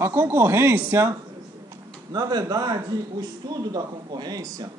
A concorrência, na verdade, o estudo da concorrência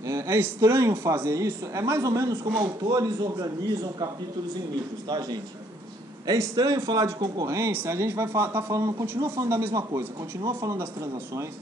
é, é, estranho fazer isso. É mais ou menos como autores organizam capítulos em livros, tá, gente? É estranho falar de concorrência. A gente vai estar tá falando, continua falando da mesma coisa, continua falando das transações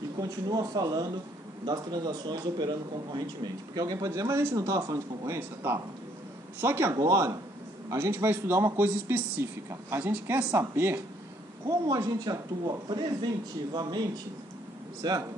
e continua falando das transações operando concorrentemente. Porque alguém pode dizer, mas a gente não estava falando de concorrência? Tá. Só que agora a gente vai estudar uma coisa específica. A gente quer saber como a gente atua preventivamente, certo?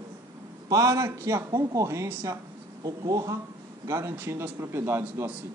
Para que a concorrência ocorra garantindo as propriedades do ACIT.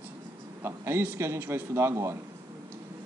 Tá? É isso que a gente vai estudar agora.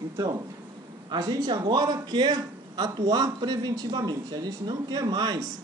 Então, a gente agora quer atuar preventivamente. A gente não quer mais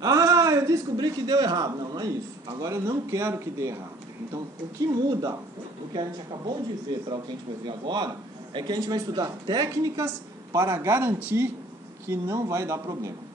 ah, eu descobri que deu errado. Não, não é isso. Agora eu não quero que dê errado. Então, o que muda, o que a gente acabou de ver para o que a gente vai ver agora, é que a gente vai estudar técnicas para garantir que não vai dar problema.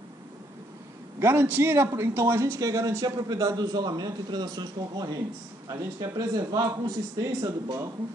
Garantir, a, então a gente quer garantir a propriedade do isolamento e transações concorrentes. A gente quer preservar a consistência do banco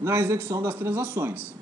na execução das transações.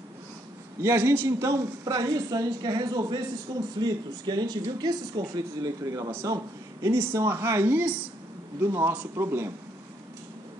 E a gente então, para isso, a gente quer resolver esses conflitos, que a gente viu que esses conflitos de leitura e gravação, eles são a raiz do nosso problema.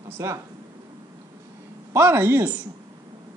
Tá certo? Para isso,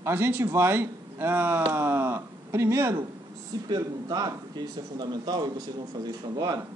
a gente vai ah, primeiro se perguntar, porque isso é fundamental e vocês vão fazer isso agora.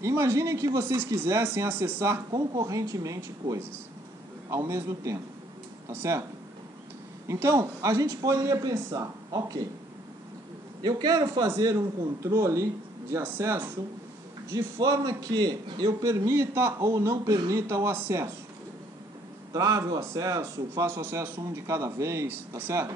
Imaginem que vocês quisessem acessar concorrentemente coisas ao mesmo tempo, tá certo? Então, a gente poderia pensar, ok, eu quero fazer um controle de acesso de forma que eu permita ou não permita o acesso. Trave o acesso, faço acesso um de cada vez, tá certo?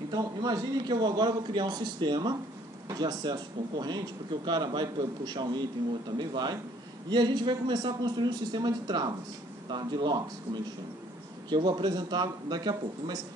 Então, imagine que eu agora vou criar um sistema de acesso concorrente, porque o cara vai puxar um item, o outro também vai, e a gente vai começar a construir um sistema de travas, tá? de locks, como eles chamam que eu vou apresentar daqui a pouco. Mas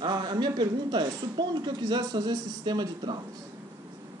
a, a minha pergunta é: supondo que eu quisesse fazer esse sistema de travas,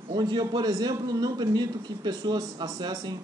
onde eu, por exemplo, não permito que pessoas acessem,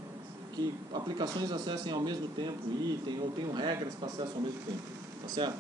que aplicações acessem ao mesmo tempo item, ou tenho regras para acesso ao mesmo tempo, tá certo?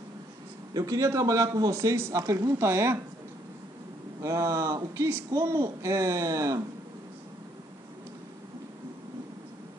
Eu queria trabalhar com vocês. A pergunta é: uh, o que, como é,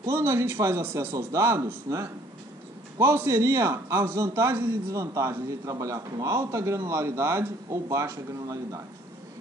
quando a gente faz acesso aos dados, né? Qual seria as vantagens e desvantagens de trabalhar com alta granularidade ou baixa granularidade?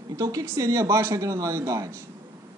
Então, o que, seria baixa granularidade?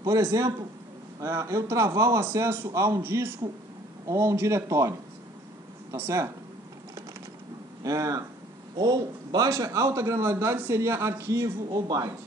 Por exemplo, eu travar o acesso a um disco ou a um diretório, tá certo? É, ou baixa, alta granularidade seria arquivo ou byte.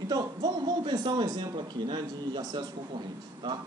Então, vamos, vamos pensar um exemplo aqui, né, de acesso concorrente, tá?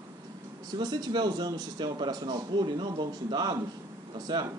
Se você estiver usando o sistema operacional puro e não banco de dados, Tá certo?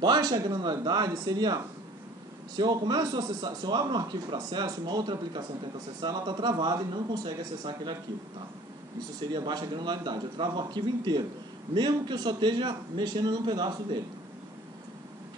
Baixa granularidade seria se eu começo a acessar, se eu abro um arquivo para acesso, uma outra aplicação tenta acessar, ela está travada e não consegue acessar aquele arquivo, tá? Isso seria baixa granularidade. Eu travo o arquivo inteiro, mesmo que eu só esteja mexendo num pedaço dele.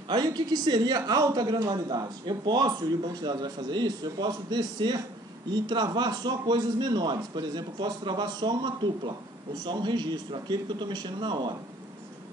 Aí o que, que seria alta granularidade? Eu posso, e o banco de dados vai fazer isso, eu posso descer e travar só coisas menores. Por exemplo, eu posso travar só uma tupla, ou só um registro, aquele que eu estou mexendo na hora.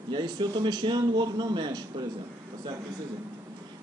E aí, se eu estou mexendo, o outro não mexe, por exemplo. Tá certo?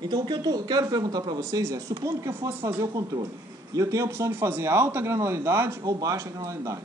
Então, o que eu tô, quero perguntar para vocês é: supondo que eu fosse fazer o controle, e eu tenho a opção de fazer alta granularidade ou baixa granularidade,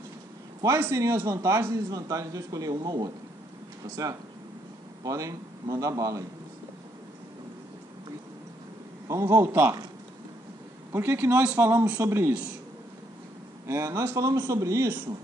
quais seriam as vantagens e desvantagens de eu escolher uma ou outra? Tá certo? Podem mandar bala aí. Vamos voltar. Por que, que nós falamos sobre isso? É, nós falamos sobre isso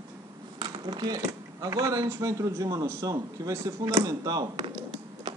porque Agora a gente vai introduzir uma noção que vai ser fundamental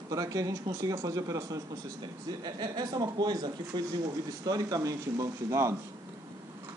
para que a gente consiga fazer operações consistentes. É, é, essa é uma coisa que foi desenvolvida historicamente em banco de dados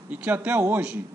e que até hoje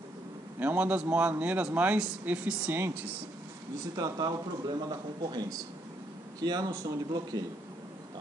é uma das maneiras mais eficientes de se tratar o problema da concorrência, que é a noção de bloqueio. Tá?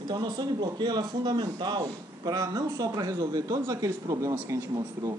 Então a noção de bloqueio é fundamental para não só para resolver todos aqueles problemas que a gente mostrou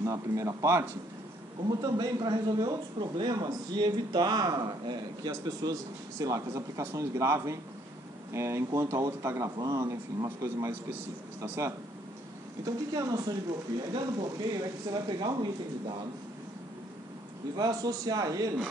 na primeira parte, como também para resolver outros problemas de evitar é, que as pessoas, sei lá, que as aplicações gravem é, enquanto a outra está gravando, enfim, umas coisas mais específicas, tá certo? Então, o que é a noção de bloqueio? A ideia do bloqueio é que você vai pegar um item de dados e vai associar a ele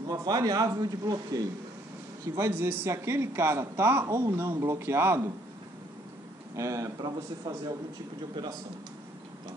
uma variável de bloqueio, que vai dizer se aquele cara está ou não bloqueado é, para você fazer algum tipo de operação. Tá?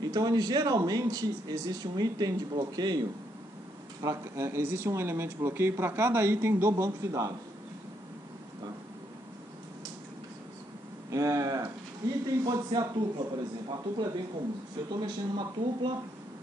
Então, ele geralmente existe um item de bloqueio, pra, é, existe um elemento de bloqueio para cada item do banco de dados. É, item pode ser a tupla, por exemplo. A tupla é bem comum. Se eu estou mexendo numa tupla,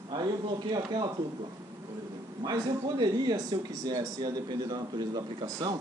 aí eu bloqueio aquela tupla. Mas eu poderia, se eu quisesse, a depender da natureza da aplicação,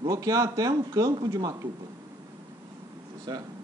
bloquear até um campo de uma tupla. Certo?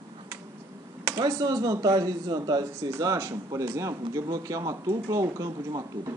Quais são as vantagens e desvantagens que vocês acham, por exemplo, de eu bloquear uma tupla ou o campo de uma tupla?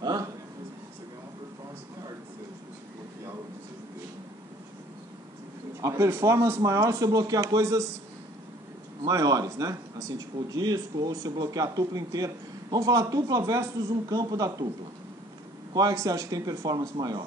Hã? A performance maior se eu bloquear coisas maiores, né? Assim, tipo o disco, ou se eu bloquear a tupla inteira. Vamos falar tupla versus um campo da tupla. Qual é que você acha que tem performance maior?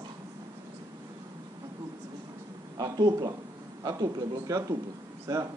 A tupla. A tupla, bloqueia a tupla, certo?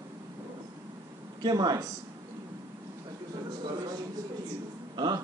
O que mais? Hã?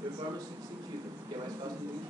Performance sentido, porque é mais fácil de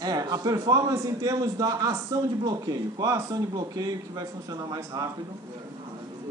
É, É, a performance em termos da ação de bloqueio. Qual a ação de bloqueio que vai funcionar mais rápido?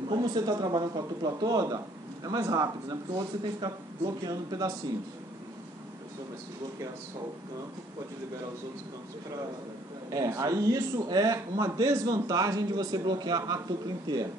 Como você está trabalhando com a tupla toda, é mais rápido, né? Porque o outro você tem que ficar bloqueando pedacinhos. Pessoal, mas se bloquear só o campo, pode liberar os outros campos para. É, aí isso é uma desvantagem de você bloquear a tupla inteira.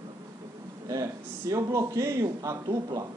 É, se eu bloqueio a tupla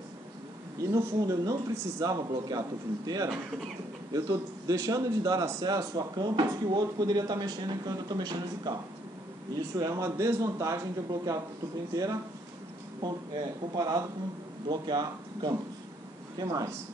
e no fundo eu não precisava bloquear a tupla inteira, eu estou deixando de dar acesso a campos que o outro poderia estar mexendo enquanto eu estou mexendo de cá. Isso é uma desvantagem de eu bloquear a tupla inteira é, comparado com bloquear campos. O que mais?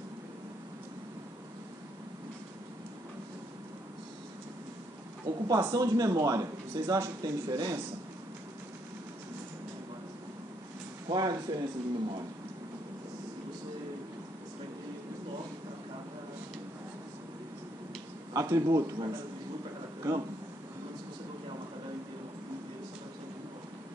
Ocupação de memória. Vocês acham que tem diferença? Qual é a diferença de memória? Você, você vai ter um bloco para cada. Atributo, vamos cada atributo para cada campo. Enquanto se você bloquear uma tabela inteira, inteira, você vai precisar de um bloco.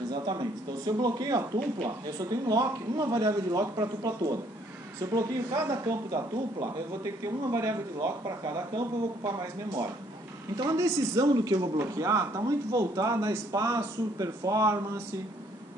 Exatamente. Então, se eu bloqueio a tupla, eu só tenho um lock, uma variável de lock para a tupla toda. Se eu bloqueio cada campo da tupla, eu vou ter que ter uma variável de lock para cada campo, eu vou ocupar mais memória. Então, a decisão do que eu vou bloquear está muito voltada a espaço, performance,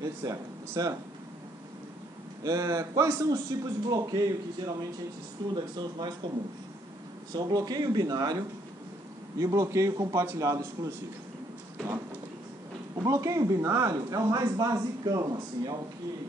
etc. Tá certo? É, quais são os tipos de bloqueio que geralmente a gente estuda, que são os mais comuns? São o bloqueio binário e o bloqueio compartilhado exclusivo. Tá? O bloqueio binário é o mais basicão, assim, é o que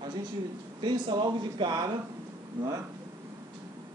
a gente pensa logo de cara, não é?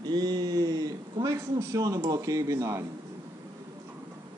E como é que funciona o bloqueio binário?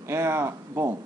É, bom,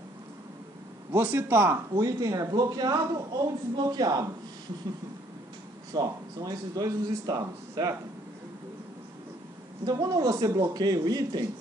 você tá, o item é bloqueado ou desbloqueado. Só, são esses dois os estados, certo? Então quando você bloqueia o item,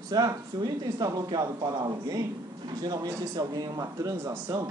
certo? Se o item está bloqueado para alguém, geralmente esse alguém é uma transação,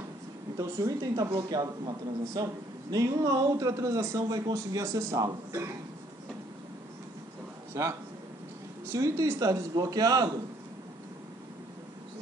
então se o item está bloqueado por uma transação, nenhuma outra transação vai conseguir acessá-lo. Certo? Se o item está desbloqueado,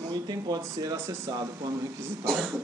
o item pode ser acessado quando requisitado.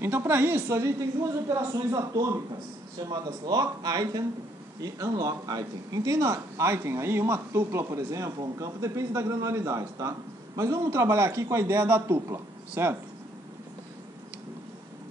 Então, para isso, a gente tem duas operações atômicas, chamadas lock item e unlock item. Entenda item aí, uma tupla, por exemplo, um campo, depende da granularidade, tá? Mas vamos trabalhar aqui com a ideia da tupla, certo?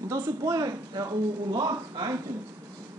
Então, suponha é, o, o lock item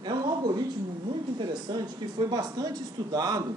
é um algoritmo muito interessante que foi bastante estudado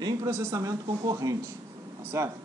em processamento concorrente, tá certo?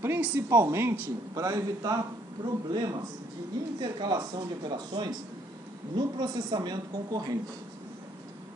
Principalmente para evitar problemas de intercalação de operações no processamento concorrente.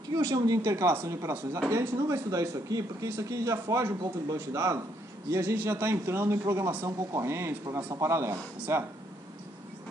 Que eu chamo de intercalação de operações? A gente não vai estudar isso aqui, porque isso aqui já foge um pouco do banco de dados e a gente já está entrando em programação concorrente, programação paralela, tá certo?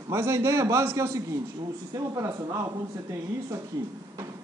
Mas a ideia básica é o seguinte: o sistema operacional, quando você tem isso aqui,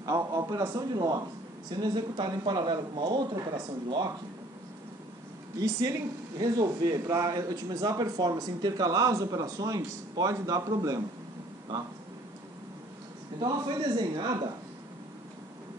a, a operação de lock sendo executada em paralelo com uma outra operação de lock, e se ele resolver para otimizar a performance, intercalar as operações, pode dar problema. Tá? Então ela foi desenhada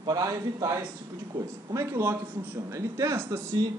para evitar esse tipo de coisa. Como é que o lock funciona? Ele testa se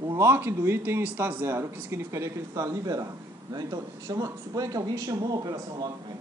o lock do item está zero, que significaria que ele está liberado. Né? Então, chama, suponha que alguém chamou a operação lock item.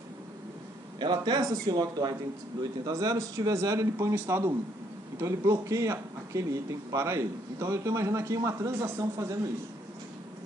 Ela testa se o lock do item, do item está zero, se tiver zero, ele põe no estado 1. Então ele bloqueia aquele item para ele. Então eu estou imaginando aqui uma transação fazendo isso.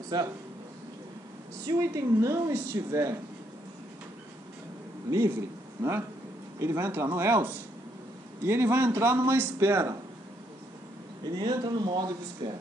Certo? Se o item não estiver livre, né, ele vai entrar no else e ele vai entrar numa espera. Ele entra no modo de espera.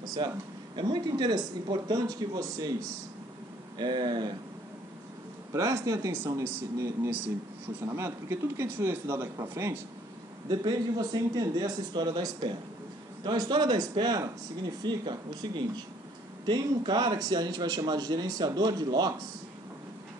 Tá certo? É muito importante que vocês é, prestem atenção nesse, nesse funcionamento, porque tudo que a gente for estudar daqui para frente depende de você entender essa história da espera. Então a história da espera significa o seguinte: tem um cara que a gente vai chamar de gerenciador de locks,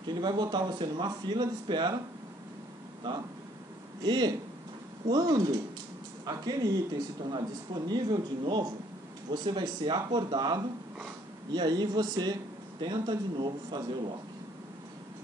que ele vai botar você numa fila de espera, tá? E quando aquele item se tornar disponível de novo, você vai ser acordado e aí você tenta de novo fazer o lock.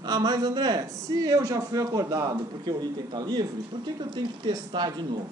Ah, mas André, se eu já fui acordado porque o item está livre, por que, que eu tenho que testar de novo?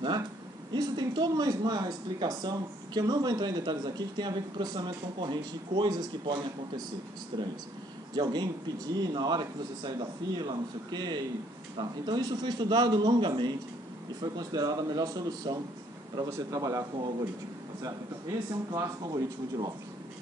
Né? Isso tem toda uma, uma explicação que eu não vou entrar em detalhes aqui, que tem a ver com processamento concorrente e coisas que podem acontecer estranhas. De alguém pedir na hora que você sair da fila, não sei o quê. Tá. Então isso foi estudado longamente e foi considerado a melhor solução para você trabalhar com o algoritmo. Tá certo? Então, esse é um clássico algoritmo de lock.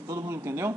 Todo mundo entendeu?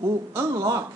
O unlock,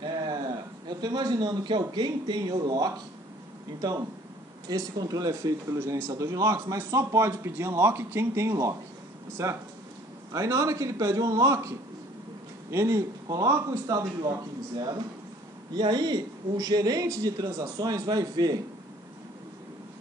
é, eu estou imaginando que alguém tem o lock, então esse controle é feito pelo gerenciador de locks, mas só pode pedir unlock quem tem o lock, tá certo? Aí na hora que ele pede o unlock, ele coloca o estado de lock em zero, e aí o gerente de transações vai ver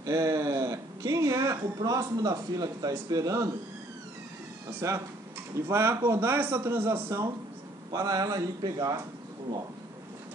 é, quem é o próximo da fila que está esperando, tá certo? E vai acordar essa transação para ela ir pegar o lock.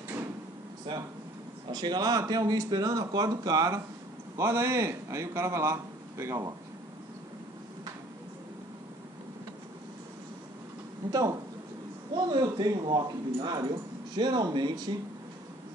Tá certo? Ela chega lá, tem alguém esperando, acorda o cara, acorda aí, aí o cara vai lá pegar o lock. Então, quando eu tenho um lock binário, geralmente,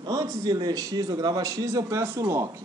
antes de ler X ou gravar X, eu peço o lock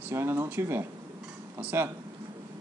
se eu ainda não tiver. Tá certo?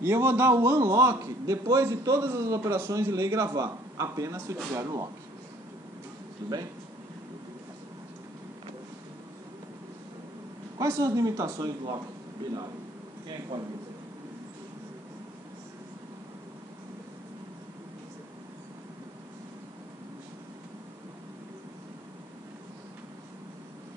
E eu vou dar o unlock depois de todas as operações de ler e gravar, apenas se eu tiver o lock. Tudo bem? Quais são as limitações do lock binário? Quem é que pode dizer?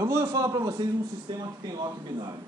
Eu vou falar para vocês um sistema que tem lock binário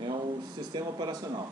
é o sistema operacional.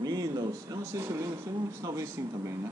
Windows, eu não sei se o Linux talvez sim também, né?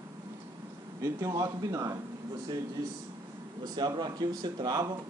Ele tem um lock binário. Você diz, você abre um arquivo, você trava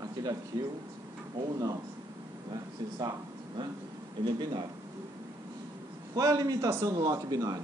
aquele arquivo ou não. Né? Você sabe, né? Ele é binário. Qual é a limitação do lock binário?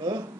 Hã?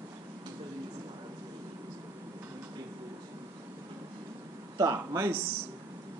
Tá, mas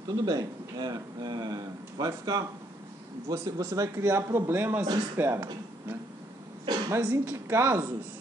tudo bem. É, é, vai ficar. Você, você vai criar problemas de espera. Né? Mas em que casos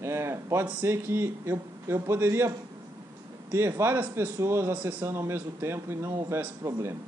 é, pode ser que eu, eu poderia ter várias pessoas acessando ao mesmo tempo e não houvesse problema?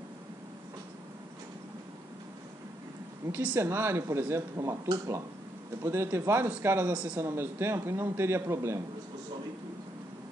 Em que cenário, por exemplo, uma tupla, eu poderia ter vários caras acessando ao mesmo tempo e não teria problema? Se fosse só leitura.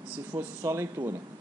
Se fosse só leitura.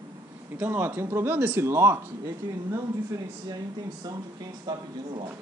Então, note, um problema desse lock é que ele não diferencia a intenção de quem está pedindo o lock.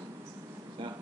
Certo?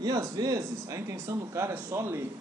E às vezes a intenção do cara é só ler.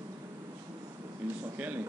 Ele só quer ler.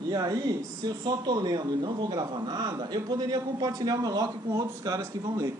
E aí, se eu só estou lendo e não vou gravar nada, eu poderia compartilhar o meu lock com outros caras que vão ler.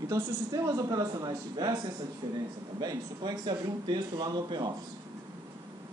Então, se os sistemas operacionais tivessem essa diferença também, suponha que você abriu um texto lá no OpenOffice.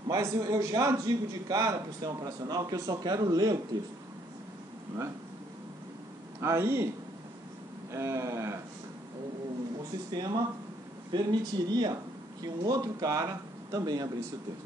Mas eu, eu já digo de cara para o sistema operacional que eu só quero ler o texto. Não é? Aí, é, o, o sistema permitiria que um outro cara também abrisse o texto.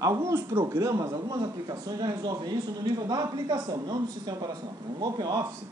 Alguns programas, algumas aplicações já resolvem isso no nível da aplicação, não do sistema operacional. Um OpenOffice,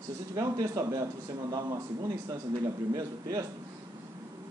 se você tiver um texto aberto você mandar uma segunda instância dele abrir o mesmo texto,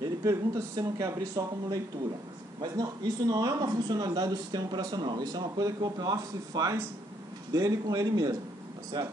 ele pergunta se você não quer abrir só como leitura. Mas não, isso não é uma funcionalidade do sistema operacional. Isso é uma coisa que o OpenOffice faz dele com ele mesmo, tá certo?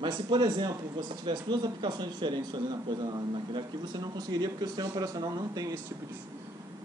Mas se, por exemplo, você tivesse duas aplicações diferentes fazendo a coisa naquele arquivo, você não conseguiria porque o sistema operacional não tem esse tipo de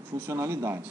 funcionalidade.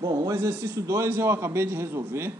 Bom, o exercício 2 eu acabei de resolver.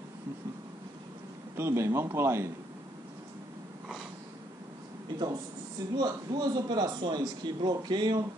Tudo bem, vamos pular ele. Então, se duas, duas operações que bloqueiam,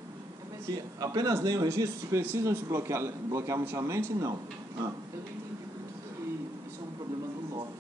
que apenas leem o registro, se precisam se bloquear, bloquear mutuamente, não. Ah. Eu não entendi por que isso é um problema do lock.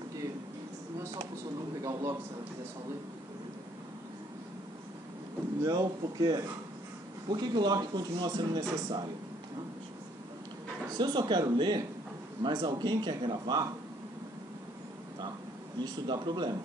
Porque não é só a pessoa não pegar o lock se ela quiser só ler. Não, porque. Por que, que o lock continua sendo necessário? Se eu só quero ler, mas alguém quer gravar, tá? isso dá problema.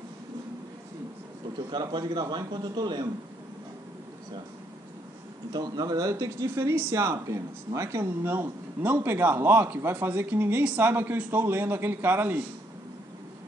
Porque o cara pode gravar enquanto eu estou lendo. Certo? Então, na verdade, eu tenho que diferenciar apenas. Não é que eu não, não pegar lock vai fazer que ninguém saiba que eu estou lendo aquele cara ali.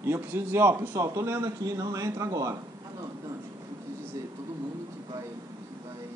E eu preciso dizer, ó, pessoal, estou lendo aqui, não entra agora. Ah, não, não. Eu quis dizer, todo mundo que vai, que vai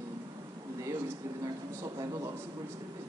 ler ou escrever no arquivo só pega o lock se for escrever.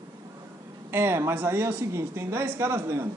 É, mas aí é o seguinte, tem 10 caras lendo.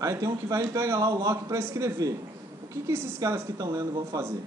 Aí tem um que vai e pega lá o lock para escrever. O que, que esses caras que estão lendo vão fazer?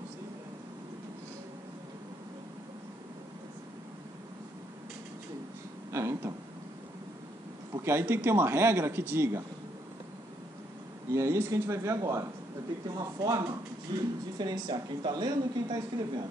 Não sei. É, então. Porque aí tem que ter uma regra que diga. E é isso que a gente vai ver agora. Eu tenho que ter uma forma de diferenciar quem está lendo e quem está escrevendo.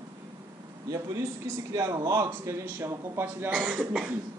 E é por isso que se criaram locks que a gente chama compartilhado e exclusivo.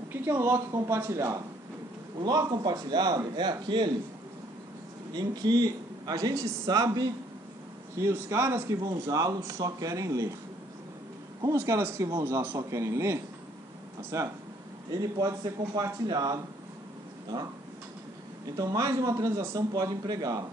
O que é um lock compartilhado? O lock compartilhado é aquele em que a gente sabe que os caras que vão usá-lo só querem ler. Como os caras que vão usar só querem ler, tá certo? Ele pode ser compartilhado, tá? Então mais de uma transação pode empregá-lo.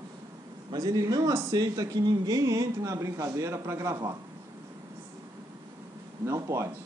Mas ele não aceita que ninguém entre na brincadeira para gravar. Não pode.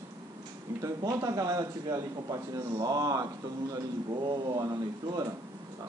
Então enquanto a galera estiver ali compartilhando log, todo mundo ali de boa na leitura, tá?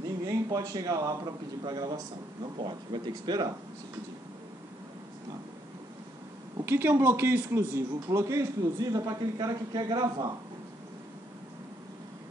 ninguém pode chegar lá para pedir para gravação. Não pode. Vai ter que esperar se pedir. O que, que é um bloqueio exclusivo? O bloqueio exclusivo é para aquele cara que quer gravar.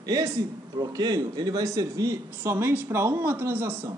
Esse bloqueio ele vai servir somente para uma transação.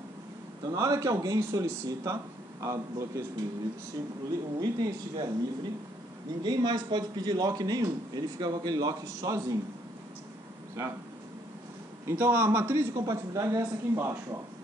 Então, na hora que alguém solicita a bloqueio exclusivo, se o item estiver livre, ninguém mais pode pedir lock nenhum. Ele fica com aquele lock sozinho. Certo? Então, a matriz de compatibilidade é essa aqui embaixo. Ó.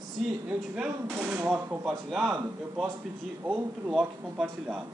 Se eu tiver um, lock compartilhado, eu posso pedir outro lock compartilhado.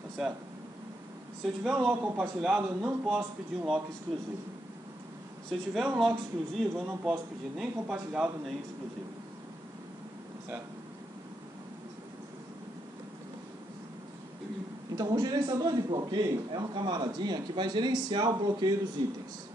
Tá certo? Se eu tiver um lock compartilhado, eu não posso pedir um lock exclusivo. Se eu tiver um lock exclusivo, eu não posso pedir nem compartilhado nem exclusivo. Tá certo? Então, o gerenciador de bloqueio é um camaradinha que vai gerenciar o bloqueio dos itens.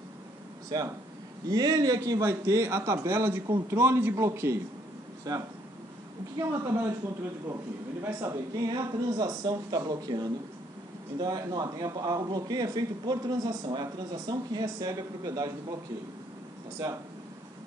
Certo? E ele é quem vai ter a tabela de controle de bloqueio. Certo? O que é uma tabela de controle de bloqueio? Ele vai saber quem é a transação que está bloqueando. Então, é- não, tem a- a- o bloqueio é feito por transação. É a transação que recebe a propriedade do bloqueio. Tá certo?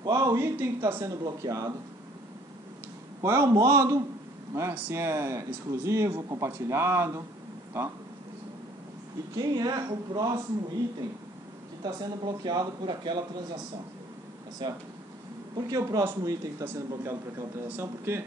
Qual item que está sendo bloqueado? Qual é o modo? Né? Se é exclusivo, compartilhado. Tá? E quem é o próximo item que está sendo bloqueado por aquela transação? Tá certo? Por que o próximo item que está sendo bloqueado por aquela transação? Porque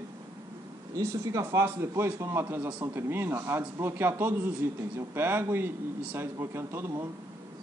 isso fica fácil depois, quando uma transação termina, a desbloquear todos os itens. Eu pego e, e, e saio desbloqueando todo mundo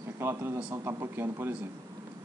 que aquela transação está bloqueando, por exemplo.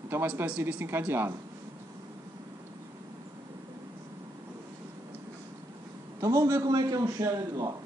Então é uma espécie de lista encadeada. Então vamos ver como é que é um shared lock.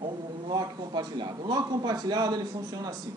Ou um lock compartilhado. Um lock compartilhado ele funciona assim.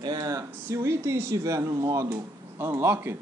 É, se o item estiver no modo unlocked,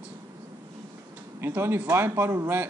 então ele vai para o red,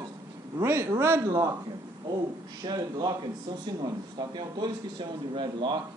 red, locked ou shared locked são sinônimos. Tá? Tem autores que chamam de red lock,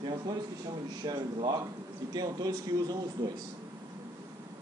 tem autores que chamam de shared lock e tem autores que usam os dois.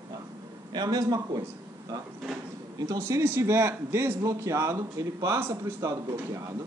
Tá? É a mesma coisa. Tá? Então, se ele estiver desbloqueado, ele passa para o estado bloqueado.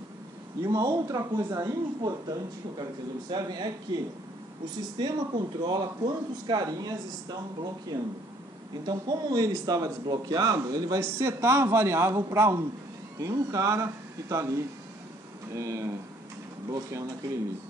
E uma outra coisa importante que eu quero que vocês observem é que o sistema controla quantos carinhas estão bloqueando. Então, como ele estava desbloqueado, ele vai setar a variável para 1. Tem um cara que está ali é, bloqueando aquele livro.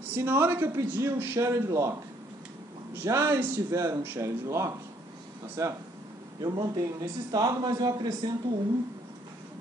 Se na hora que eu pedir um shared lock já estiver um shared lock, tá certo? Eu mantenho nesse estado, mas eu acrescento 1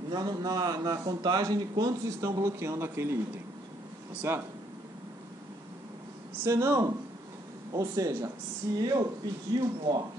na, na, na contagem de quantos estão bloqueando aquele item. Tá certo? Senão, Ou seja, se eu pedir o block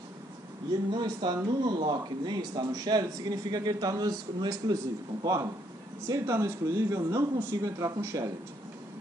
e ele não está no unlock nem está no shared, significa que ele está no, no exclusivo, concorda? Se ele está no exclusivo, eu não consigo entrar com shared.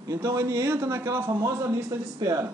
Então ele entra naquela famosa lista de espera,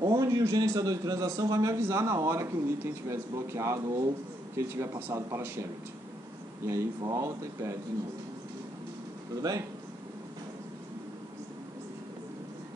onde o gerenciador de transação vai me avisar na hora que o item estiver desbloqueado ou que ele tiver passado para shared. E aí volta e pede de novo. Tudo bem?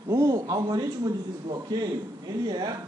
O algoritmo de desbloqueio, ele é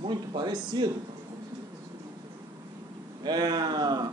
muito parecido. É,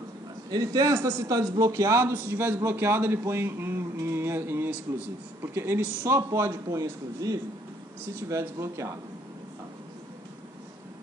ele testa se está desbloqueado, se estiver desbloqueado ele põe em, em, em, exclusivo. Porque ele só pode pôr em exclusivo se estiver desbloqueado.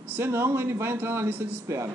Senão ele vai entrar na lista de espera.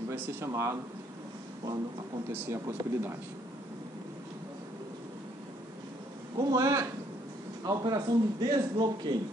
E vai ser chamado quando acontecer a possibilidade. Como é a operação de desbloqueio.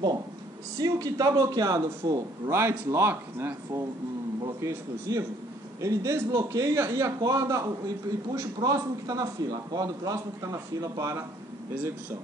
Bom, se o que está bloqueado for write lock, né, for um bloqueio exclusivo, ele desbloqueia e acorda e puxa o próximo que está na fila, acorda o próximo que está na fila para execução.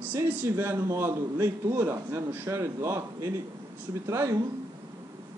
Se ele estiver no modo leitura, né, no shared lock, ele subtrai um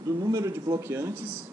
do número de bloqueantes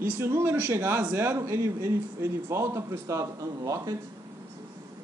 e se o número chegar a zero, ele, ele, ele volta para o estado unlocked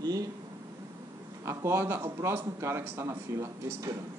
e acorda o próximo cara que está na fila esperando.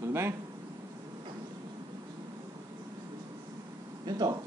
Tudo bem? Então,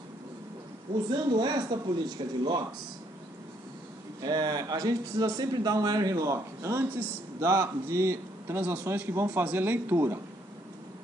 usando esta política de locks, é, a gente precisa sempre dar um array lock antes da, de transações que vão fazer leitura,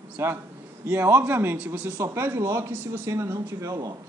certo? E é obviamente você só pede o lock se você ainda não tiver o lock,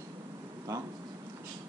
tá?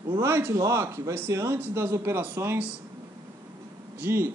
O write lock vai ser antes das operações de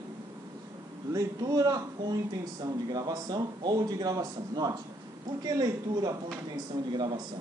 leitura com intenção de gravação ou de gravação. Note, por que leitura com intenção de gravação?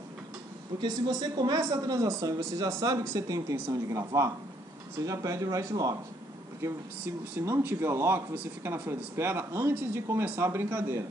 Porque se você começa a transação e você já sabe que você tem intenção de gravar, você já pede o write lock. Porque se, se não tiver o lock, você fica na fila de espera antes de começar a brincadeira.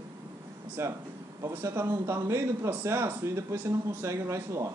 Tá certo? Para você tá, estar tá no meio do processo e depois você não consegue o write lock.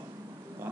Tá?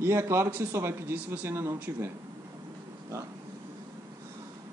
E é claro que você só vai pedir se você ainda não tiver. Tá?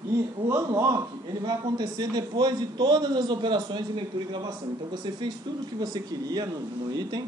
E o unlock ele vai acontecer depois de todas as operações de leitura e gravação. Então você fez tudo o que você queria no, no item,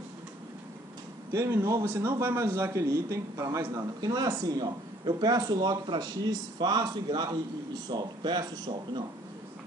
terminou, você não vai mais usar aquele item para mais nada. Porque não é assim, ó. Eu peço o lock para X, faço e, gra e, e, e, solto. Peço e solto. Não.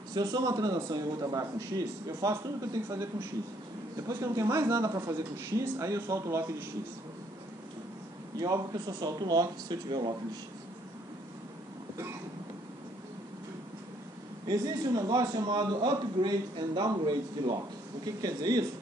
Se eu sou uma transação e eu vou trabalhar com X, eu faço tudo o que eu tenho que fazer com X. Depois que eu não tenho mais nada para fazer com X, aí eu solto o lock de X. E óbvio que eu só solto o lock se eu tiver o lock de X. Existe um negócio chamado upgrade and downgrade de lock. O que, que quer dizer isso?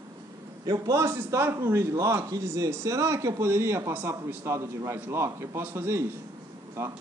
Eu posso estar com read lock e dizer, será que eu poderia passar para o estado de write lock? Eu posso fazer isso. Tá?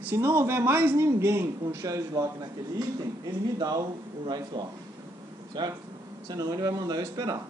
Se não houver mais ninguém com shared lock naquele item, ele me dá o, o write lock. Certo? Senão ele vai mandar eu esperar.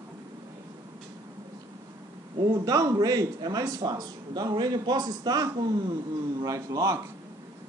O downgrade é mais fácil. O downgrade eu posso estar com um, um write lock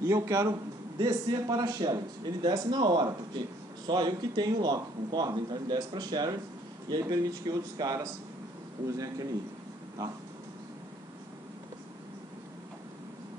e eu quero descer para shared. Ele desce na hora, porque só eu que tenho o lock, concorda? Então ele desce para shared e aí permite que outros caras usem aquele item. Tá?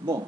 Bom,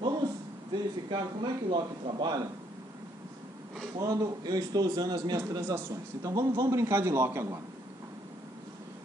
vamos verificar como é que o lock trabalha quando eu estou usando as minhas transações. Então vamos, vamos brincar de lock agora.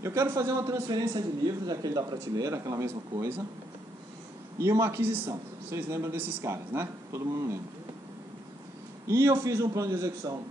Eu quero fazer uma transferência de livros, aquele da prateleira, aquela mesma coisa e uma aquisição. Vocês lembram desses caras, né? Todo mundo lembra. E eu fiz um plano de execução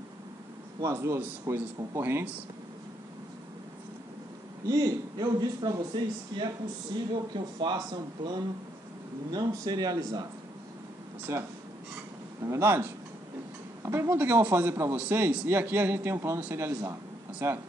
com as duas coisas concorrentes. E eu disse para vocês que é possível que eu faça um plano não serializado. Tá certo? Não é verdade? A pergunta que eu vou fazer para vocês, e aqui a gente tem um plano serializado, tá certo?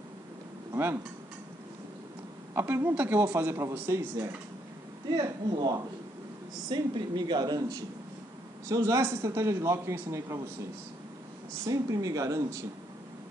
Tá vendo? A pergunta que eu vou fazer para vocês é: ter um log sempre me garante, se eu usar essa estratégia de lock que eu ensinei para vocês, sempre me garante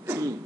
que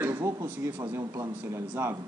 eu vou conseguir fazer um plano serializável?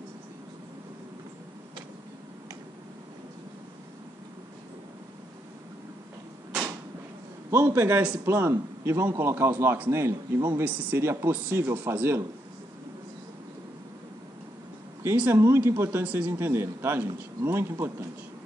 Vamos pegar esse plano e vamos colocar os locks nele e vamos ver se seria possível fazê-lo. Porque isso é muito importante vocês entenderem, tá, gente? Muito importante.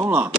Vamos lá.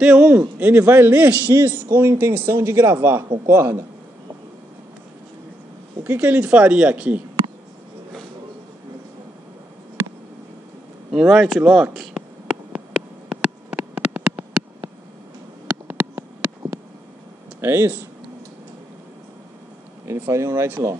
T1, ele vai ler X com intenção de gravar, concorda? O que, que ele faria aqui? Um write lock. É isso? Ele faria um write lock.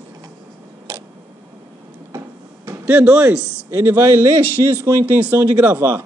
T2, ele vai ler X com intenção de gravar.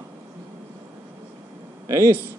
É isso?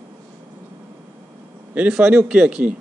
Ele faria o que aqui?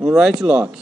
Um write lock.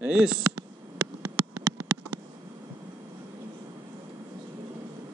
É isso?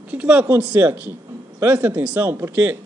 O que, que vai acontecer aqui? Preste atenção, porque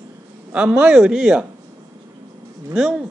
a maioria não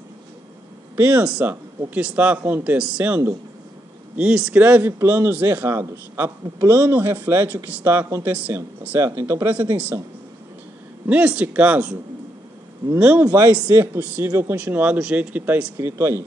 pensa o que está acontecendo e escreve planos errados. O plano reflete o que está acontecendo, tá certo? Então preste atenção. Neste caso, não vai ser possível continuar do jeito que está escrito aí.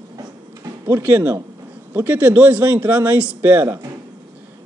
Por que não? Porque T2 vai entrar na espera.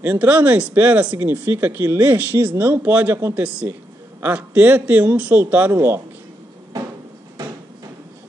Entrar na espera significa que ler X não pode acontecer até T1 soltar o lock.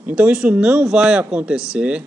Então isso não vai acontecer.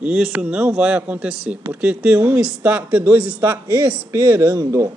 E isso não vai acontecer, porque T1 está, T2 está esperando.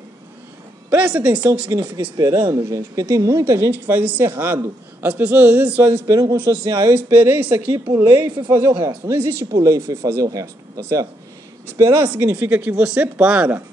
Preste atenção o que significa esperando, gente, porque tem muita gente que faz isso errado. As pessoas às vezes fazem esperando como se fosse assim, ah, eu esperei isso aqui, pulei e fui fazer o resto. Não existe pulei e fui fazer o resto, tá certo? Esperar significa que você para,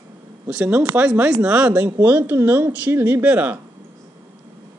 você não faz mais nada enquanto não te liberar.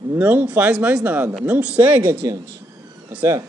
Não faz mais nada, não segue adiante, tá certo?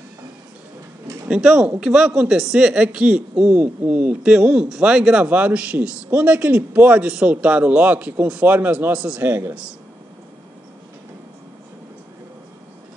Então, o que vai acontecer é que o, o T1 vai gravar o X. Quando é que ele pode soltar o lock conforme as nossas regras?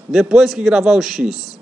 Depois que gravar o X,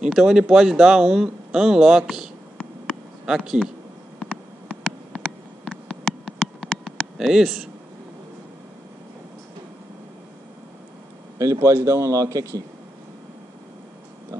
então ele pode dar um unlock aqui. É isso? Ele pode dar um unlock aqui. Tá.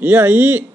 E aí,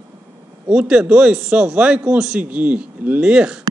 o T2 só vai conseguir ler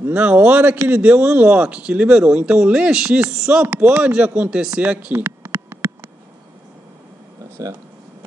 na hora que ele deu o unlock, que liberou. Então, o ler X só pode acontecer aqui certo?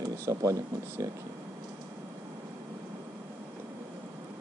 Ele só pode acontecer aqui.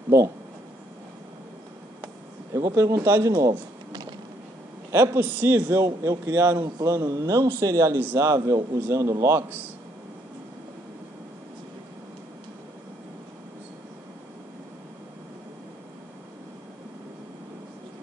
Bom, eu vou perguntar de novo. É possível eu criar um plano não serializável usando locks?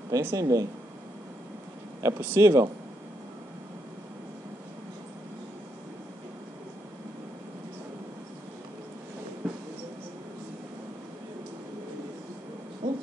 Pensem bem. É possível?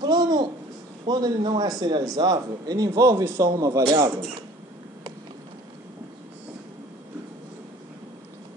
plano, quando ele não é serializável, ele envolve só uma variável?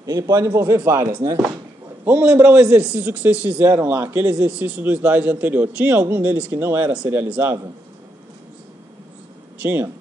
Ele pode envolver várias, né? Vamos lembrar o exercício que vocês fizeram lá, aquele exercício do slide anterior. Tinha algum deles que não era serializável? Tinha.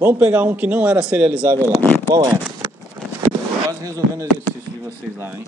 Vamos pegar um que não era serializável lá. Qual era? Quase resolvendo o exercício de vocês lá, hein?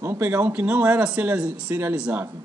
Vamos pegar um que não era serializável.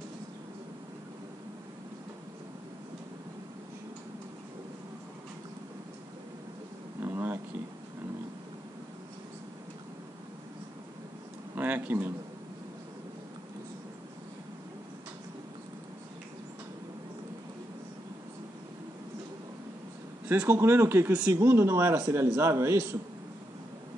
Não, não é aqui. Não é aqui mesmo. Vocês concluíram o quê? Que o segundo não era serializável, é isso?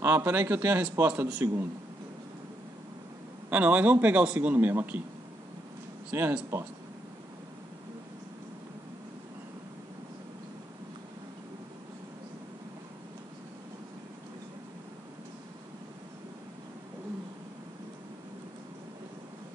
Ah, peraí que eu tenho a resposta do segundo. Ah não, mas vamos pegar o segundo mesmo aqui. Sem a resposta.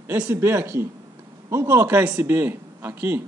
Esse B aqui. Vamos colocar esse B aqui.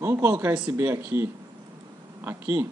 Vamos colocar esse B aqui, aqui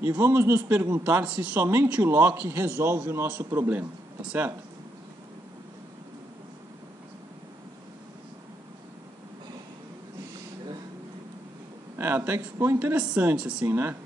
e vamos nos perguntar se somente o Locke resolve o nosso problema, tá certo? É, até que ficou interessante assim, né?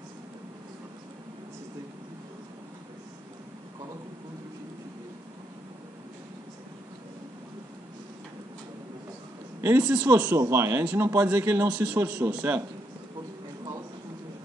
Ele se esforçou, vai. A gente não pode dizer que ele não se esforçou, certo?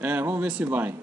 É, vamos ver se vai.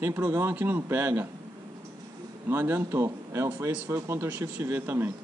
Tem programa que não pega. Não adiantou. É, esse foi o Ctrl Shift V também.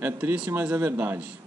É triste, mas é verdade.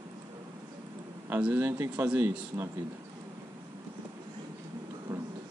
Às vezes a gente tem que fazer isso na vida. Pronto.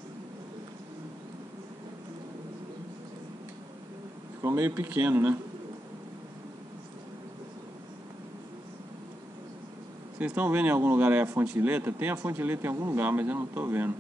Ficou meio pequeno, né? Vocês estão vendo em algum lugar aí a fonte de letra? Tem a fonte de letra em algum lugar, mas eu não estou vendo.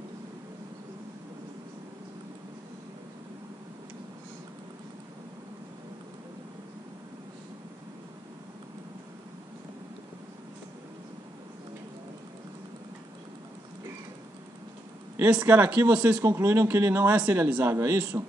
Esse cara aqui, vocês concluíram que ele não é serializável, é isso?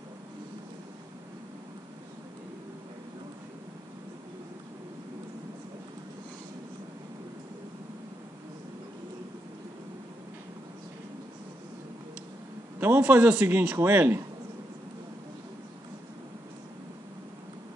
Então vamos fazer o seguinte com ele.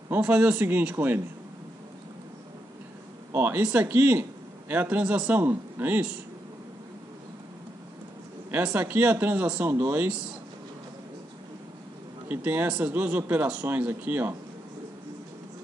Vamos fazer o seguinte com ele. Ó, isso aqui é a transação 1, não é isso? Essa aqui é a transação 2. Que tem essas duas operações aqui, ó.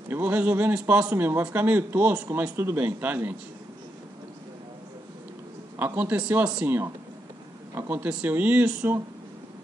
Eu vou resolver no espaço mesmo. Vai ficar meio tosco, mas tudo bem, tá, gente? Aconteceu assim, ó. Aconteceu isso,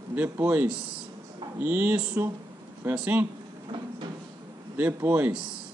depois isso, foi assim? Depois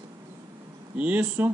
isso,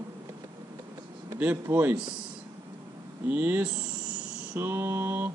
depois isso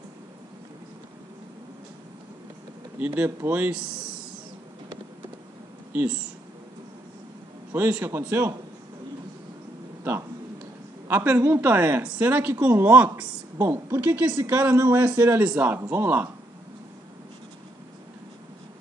e depois isso. Foi isso que aconteceu? Tá. A pergunta é, será que com locks... Bom, por que, que esse cara não é serializável? Vamos lá.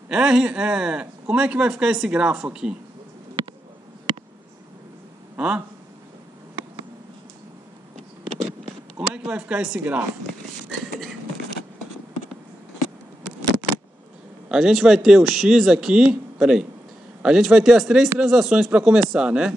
R, é, como é que vai ficar esse grafo aqui? Hã? Como é que vai ficar esse grafo? A gente vai ter o X aqui, peraí. A gente vai ter as três transações para começar, né?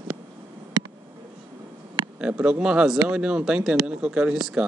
É, por alguma razão ele não está entendendo que eu quero riscar.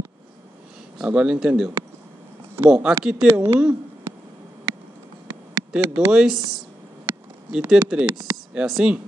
Agora ele entendeu. Bom, aqui T1, T2 e T3. É assim?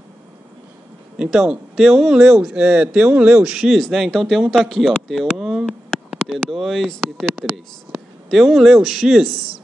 Então, T1 leu, é, T1 leu X, né? Então T1 está aqui, ó. T1, T2 e T3. T1 leu X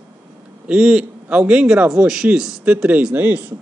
e alguém gravou X, T3, não é isso?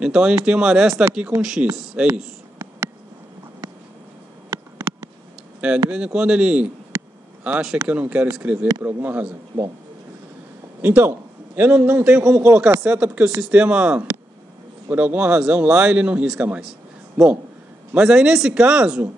Então a gente tem uma aresta aqui com X, é isso. É, de vez em quando ele acha que eu não quero escrever por alguma razão. Bom, então, eu não, não tenho como colocar seta porque o sistema, por alguma razão, lá ele não risca mais. Bom, mas aí nesse caso,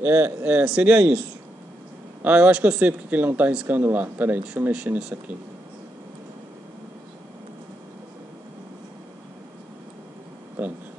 é, é, seria isso. Ah, eu acho que eu sei porque que ele não está riscando lá. Peraí, deixa eu mexer nisso aqui. Pronto.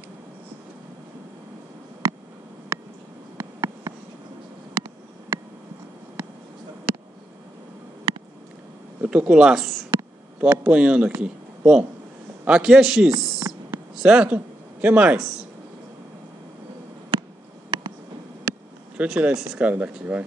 Eu tô com o laço. Tô apanhando aqui. Bom, aqui é X, certo? O que mais? Deixa eu tirar esses caras daqui, vai.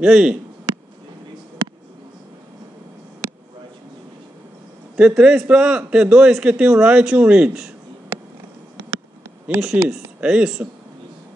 E aí? T3 para T2 que tem um write e um read. Em X, é isso?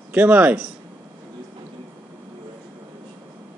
O que mais?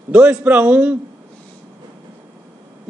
2 para 1,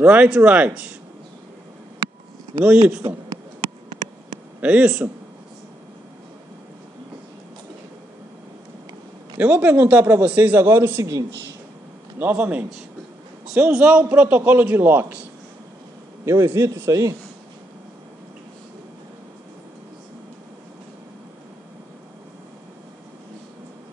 write, write. No Y. É isso? Eu vou perguntar para vocês agora o seguinte, novamente. Se eu usar o protocolo de lock, eu evito isso aí?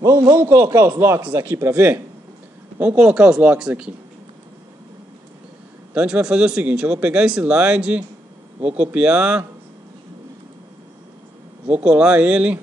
Vamos, vamos colocar os locks aqui para ver? Vamos colocar os locks aqui. Então a gente vai fazer o seguinte, eu vou pegar esse slide, vou copiar, vou colar ele,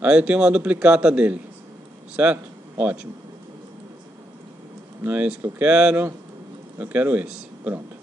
aí eu tenho uma duplicata dele, certo? Ótimo. Não é esse que eu quero. Eu quero esse. Pronto.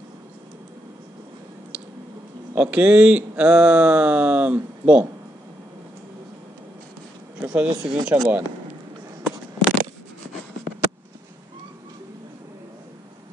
Ok. ah, bom. Deixa eu fazer o seguinte agora.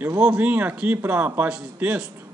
Eu vou vir aqui para a parte de texto.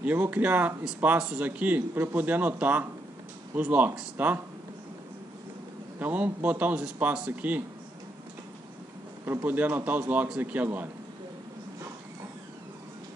E eu vou criar espaços aqui para eu poder anotar os locks, tá? Então vamos botar uns espaços aqui para eu poder anotar os locks aqui agora.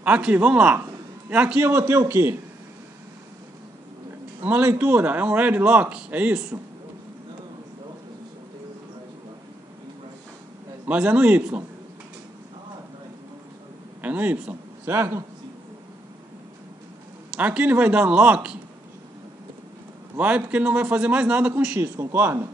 Aqui, vamos lá. Aqui eu vou ter o quê? Uma leitura, é um red lock, é isso? Mas é no Y. É no Y, certo? Aqui ele vai dar unlock. Vai porque ele não vai fazer mais nada com X, concorda?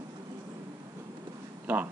Tá.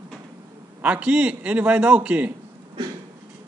Aqui ele vai dar o quê?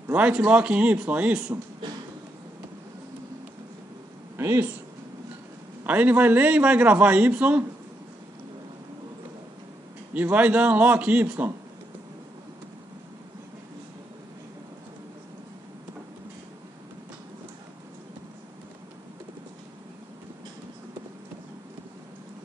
Right lock em Y, é isso? É isso? Aí ele vai ler e vai gravar Y. E vai dar unlock Y.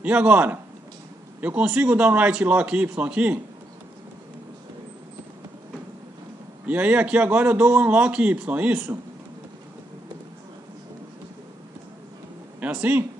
E agora? Eu consigo dar um right lock Y aqui? E aí aqui agora eu dou um unlock Y, é isso? É assim?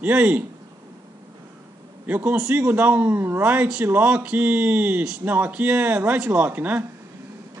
E aí? Eu consigo dar um right lock... Não, aqui é right lock, né?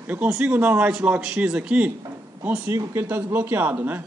Eu consigo dar um right lock X aqui? Consigo, porque ele está desbloqueado, né?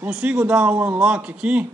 Consigo dar um unlock aqui?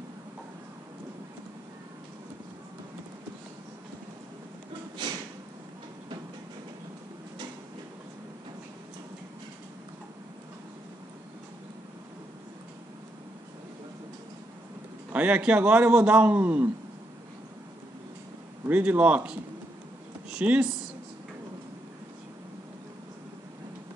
Aí aqui agora eu vou dar um read lock x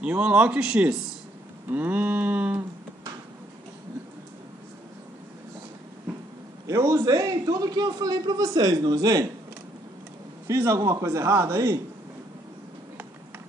e um unlock x. Hum. Eu usei tudo que eu falei para vocês, não usei? Fiz alguma coisa errada aí?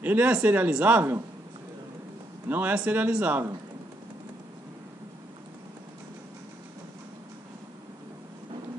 Ele é serializável? Não é serializável.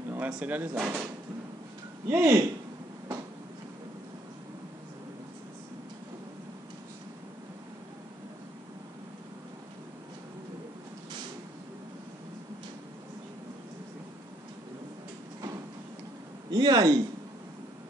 Não é serializável. E aí? E aí?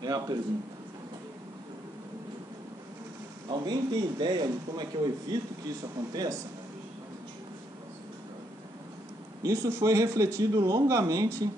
É a pergunta. Alguém tem ideia de como é que eu evito que isso aconteça? Isso foi refletido longamente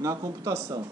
na computação.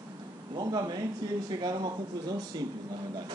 Longamente eles chegaram a uma conclusão simples, na verdade.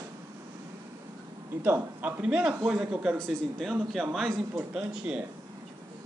Então, a primeira coisa que eu quero que vocês entendam, que é a mais importante é,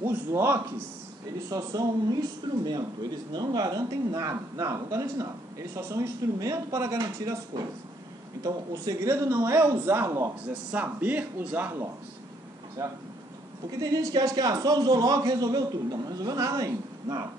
os locks, eles só são um instrumento, eles não garantem nada, nada, não garante nada. Eles só são um instrumento para garantir as coisas. Então, o segredo não é usar locks, é saber usar locks. Certo? Porque tem gente que acha que ah, só usou lock e resolveu tudo. Não, não resolveu nada ainda. Nada.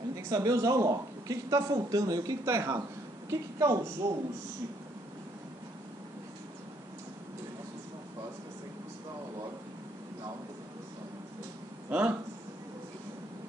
A gente tem que saber usar o lock. O que está faltando aí? O que está errado? O que, que causou o ciclo? Hã?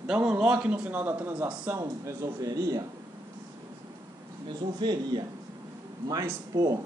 Dar um unlock no final da transação resolveria? Resolveria. Mas, pô,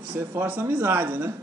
você força a amizade, né?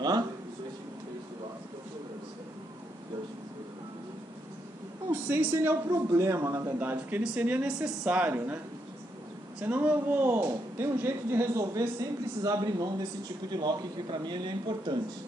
Hã? Não sei se ele é o problema, na verdade, porque ele seria necessário, né? Senão eu vou. Tem um jeito de resolver sem precisar abrir mão desse tipo de lock que para mim ele é importante.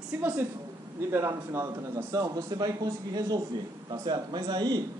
Se você liberar no final da transação, você vai conseguir resolver, tá certo? Mas aí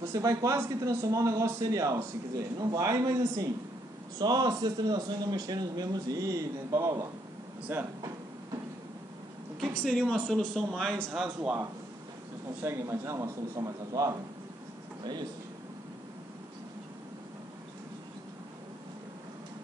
você vai quase que transformar um negócio serial, assim, quer dizer, não vai, mas assim, só se as transações não mexerem nos mesmos itens, blá blá blá, tá certo? O que, que seria uma solução mais razoável? Vocês conseguem imaginar uma solução mais razoável? É isso?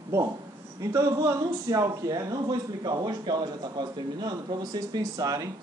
Bom, então eu vou anunciar o que é, não vou explicar hoje, porque a aula já está quase terminando, para vocês pensarem,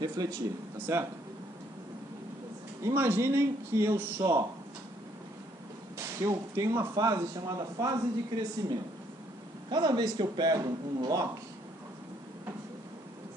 refletirem, tá certo? Imaginem que eu só que eu tenho uma fase chamada fase de crescimento. Cada vez que eu pego um lock,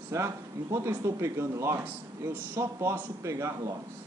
certo? Enquanto eu estou pegando locks, eu só posso pegar locks.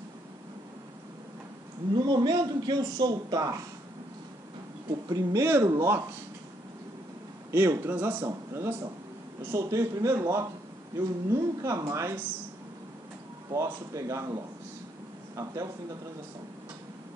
No momento que eu soltar o primeiro lock, eu, transação, transação. Eu soltei o primeiro lock, eu nunca mais posso pegar locks até o fim da transação.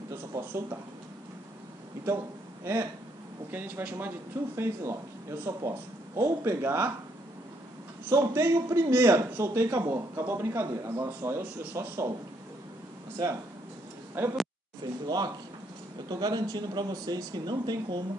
Então eu só posso soltar. Então é o que a gente vai chamar de two-phase lock. Eu só posso ou pegar, soltei o primeiro, soltei e acabou, acabou a brincadeira. Agora só eu, eu só solto, tá certo? Aí eu phase lock, eu estou garantindo para vocês que não tem como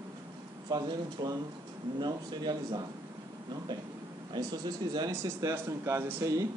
fazer um plano não serializado. Não tem. Aí se vocês quiserem, vocês testam em casa esse aí.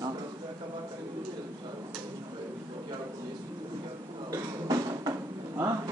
Não. Hã?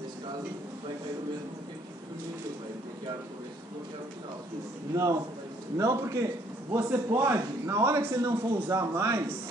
Nesse caso, vai cair no mesmo que o início, vai bloquear o começo e bloquear o final. Não, não porque você pode, na hora que você não for usar mais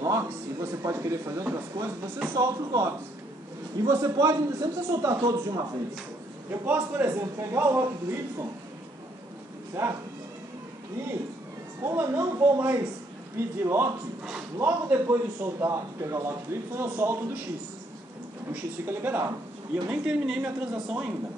locks, e você pode querer fazer outras coisas, você solta os locks. E você pode, você não precisa soltar todos de uma vez. Eu posso, por exemplo, pegar o lock do Y, certo? E como eu não vou mais pedir lock, logo depois de soltar, de pegar o lock do Y, eu solto do X. O X fica liberado. E eu nem terminei minha transação ainda.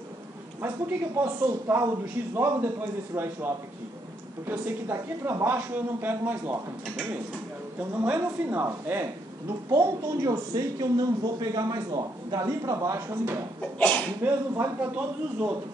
Mas por que, que eu posso soltar o do X logo depois desse right lock aqui? Porque eu sei que daqui para baixo eu não pego mais lock. Então, beleza. Então não é no final, é no ponto onde eu sei que eu não vou pegar mais lock. Dali para baixo eu libero. O mesmo vale para todos os outros.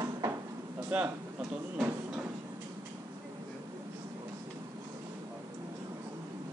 Tá certo? Para todos os outros.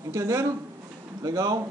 Entenderam? Legal?